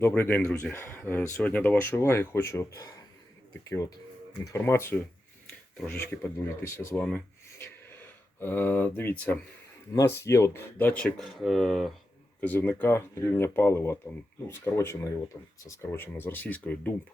Добрий день, друзі. Е, Сьогодні до вашої уваги хочу от таку от інформацію трошечки поділитися з вами. Е, Дивіться, у нас є от датчик е, казівника рівня палива, там, ну, скорочено його там, це скорочено з російської думп.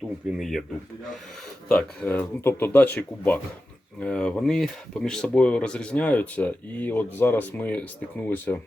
Думп він і є думп. Так, ну, тобто датчик УБАК. Е, Вони поміж собою розрізняються, і от зараз ми стикнулися.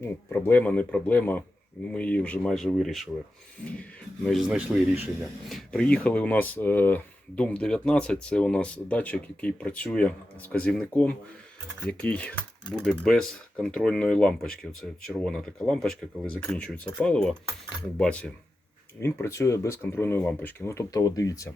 Ну, проблема, не проблема. Ми її вже майже вирішили. Ми знайшли рішення. Приїхали у нас е, Дум 19, це у нас датчик, який працює з вказівником, який буде без контрольної лампочки. Оце червона така лампочка, коли закінчується паливо в баці. Він працює без контрольної лампочки. Ну, тобто, от дивіться.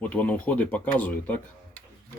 От воно входить, показує, так?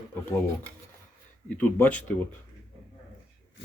Поплавок. І тут, бачите, от,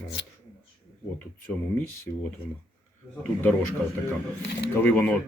от, от у цьому місці, от воно. Тут дорожка така. Коли воно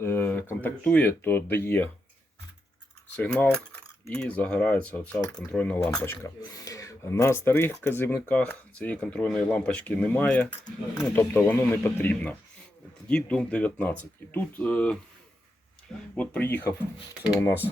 е, контактує, то дає сигнал і загорається оця контрольна лампочка. На старих вказівниках цієї контрольної лампочки немає, ну, тобто воно не потрібно. Тоді Doom 19. І тут е, от приїхав, це у нас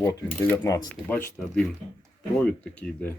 от він, 19. Бачите, один провід такий йде.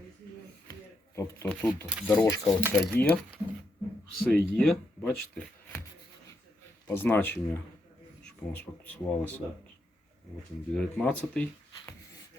Тобто тут дорожка оця є, все є, бачите, позначення, щоб воно сфокусувалося. От, він 19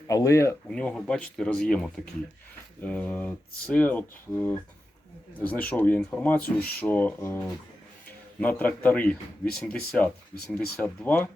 Але у нього, бачите, роз'єм такий. Е, Це от е, знайшов я інформацію, що е, на трактори 80-82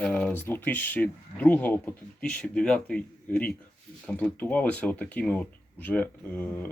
е, з 2002 по 2009 рік комплектувалися отакими от вже е,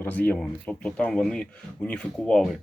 роз'ємами. Тобто там вони уніфікували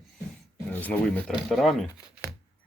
е, з новими тракторами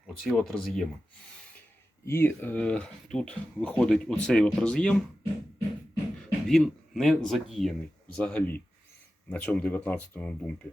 оці от роз'єми. І е, тут виходить оцей от роз'єм, він не задіяний взагалі на цьому 19-му бумпі.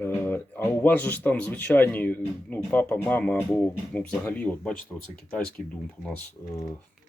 Е, а у вас же ж там звичайні е, ну, папа, мама або ну, взагалі, от бачите, оце китайський думп у нас е,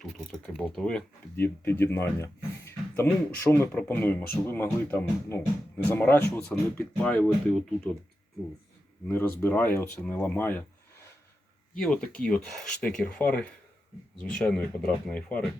тут отаке болтове під'єд- під'єднання. Тому що ми пропонуємо, щоб ви могли там ну, не заморачуватися, не підпаювати отут, от, ну, не розбирає, оце, не ламає. Є отакий от штекер фари, звичайної квадратної фари,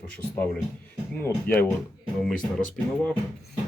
то що ставлять. Ну, от я його навмисно розпінував.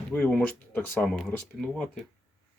Ви його можете так само розпінувати,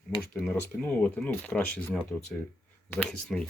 можете не розпіновувати. Ну, краще зняти оцей захисний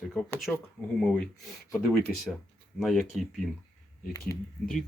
цей ковпачок гумовий, подивитися, на який пін, який дріт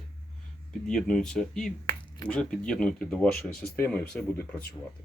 під'єднуються і вже під'єднуєте до вашої системи і все буде працювати.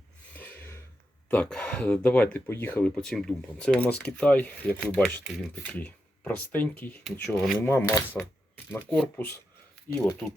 Так, е, давайте поїхали по цим думпам. Це у нас Китай, як ви бачите, він такий простенький, нічого нема, маса на корпус. І отут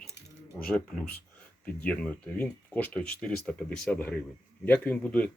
вже плюс під'єднуєте. Він коштує 450 гривень. Як він буде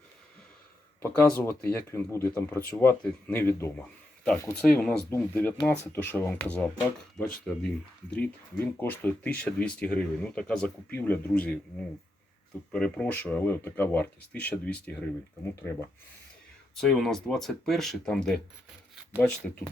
показувати, як він буде там працювати, невідомо. Так, оцей у нас Doom 19, то що я вам казав, так, бачите, один дріт, він коштує 1200 гривень. Ну, така закупівля, друзі, ну, тут перепрошую, але така вартість 1200 гривень, кому треба. Цей у нас 21, там де, бачите, тут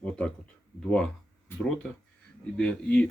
отак от два дрота іде, і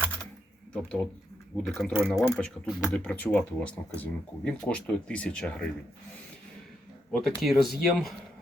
тобто от буде контрольна лампочка, тут буде працювати у вас на вказівнику. Він коштує 1000 гривень. Отакий роз'єм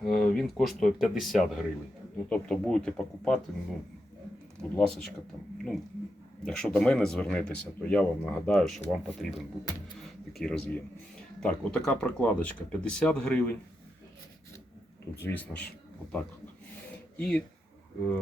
е, він коштує 50 гривень. Ну, тобто будете покупати, ну, будь ласка, там. Ну, якщо до мене звернетеся, то я вам нагадаю, що вам потрібен буде такий роз'єм. Так, отака прокладочка 50 гривень. Тут, звісно ж, отак. І е,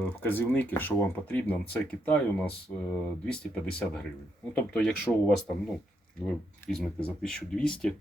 вказівник, якщо вам потрібно, це Китай у нас е, 250 гривень. Ну, тобто, якщо у вас там, ну, ви візьмете за 1200,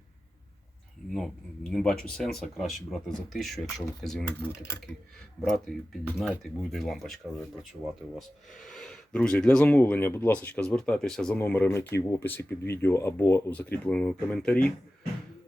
ну, не бачу сенсу, краще брати за 1000, якщо ви вказівник будете такий брати, і під'єднаєте, і буде і лампочка вже працювати у вас. Друзі, для замовлення, будь ласка, звертайтеся за номером, який в описі під відео або у закріпленому коментарі.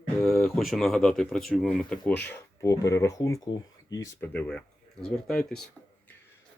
Е, Хочу нагадати, працюємо ми також по перерахунку і з ПДВ. Звертайтесь,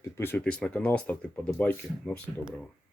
підписуйтесь на канал, ставте подобайки. На все доброго.